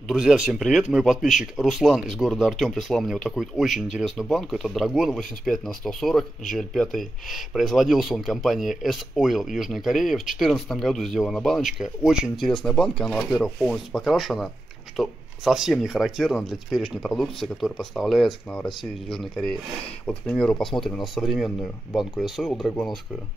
Друзья, всем привет! Мой подписчик Руслан из города Артем прислал мне вот такую очень интересную банку. Это Dragon 85 на 140 GL5. Производился он компанией S-Oil Южной Корее. В 2014 году сделана баночка. Очень интересная банка. Она, во-первых, полностью покрашена, что совсем не характерно для теперешней продукции, которая поставляется к нам в Россию из Южной Кореи. Вот, к примеру, посмотрим на современную банку S-Oil драгоновскую.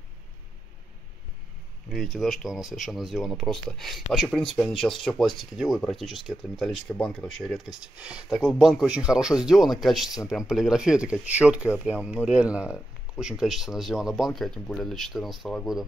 Видите, да, что она совершенно сделана просто. Вообще, в принципе, они сейчас все пластике делают практически. Это металлическая банка, это вообще редкость. Так вот, банка очень хорошо сделана, качественно. Прям полиграфия такая четкая, прям, ну реально, очень качественно сделана банка, тем более для 2014 года.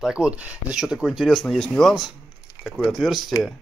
Так вот, здесь еще такой интересный есть нюанс. Такое отверстие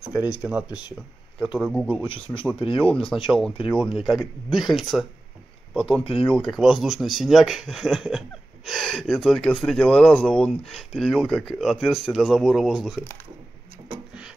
с корейской надписью, который Google очень смешно перевел. Мне сначала он перевел мне как дыхальце, потом перевел как воздушный синяк. И только с третьего раза он перевел как отверстие для забора воздуха.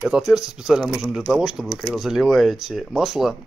Это отверстие специально нужно для того, чтобы когда заливаете масло,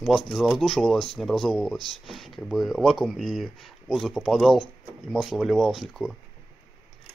у вас не завоздушивалось, не образовывалось как бы вакуум, и воздух попадал, и масло выливалось легко.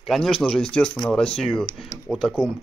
Конечно же, естественно, в Россию о таком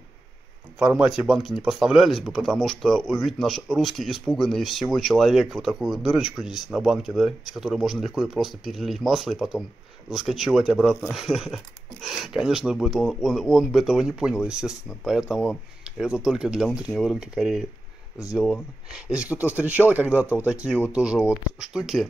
формате банки не поставлялись бы, потому что увидеть наш русский испуганный всего человек вот такую дырочку здесь на банке, да, из которой можно легко и просто перелить масло и потом заскочевать обратно. Конечно, будет он, он, он бы этого не понял, естественно. Поэтому это только для внутреннего рынка Кореи сделано. Если кто-то встречал когда-то вот такие вот тоже вот штуки,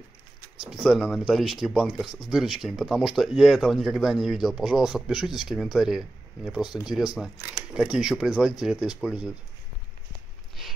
специально на металлических банках с дырочками, потому что я этого никогда не видел. Пожалуйста, отпишитесь в комментарии. Мне просто интересно, какие еще производители это используют.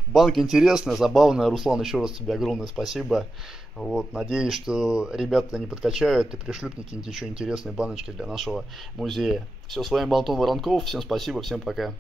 Банк интересная, забавная. Руслан, еще раз тебе огромное спасибо. Вот, надеюсь, что ребята не подкачают и пришлют какие-нибудь еще интересные баночки для нашего музея. Все, с вами был Антон Воронков. Всем спасибо, всем пока.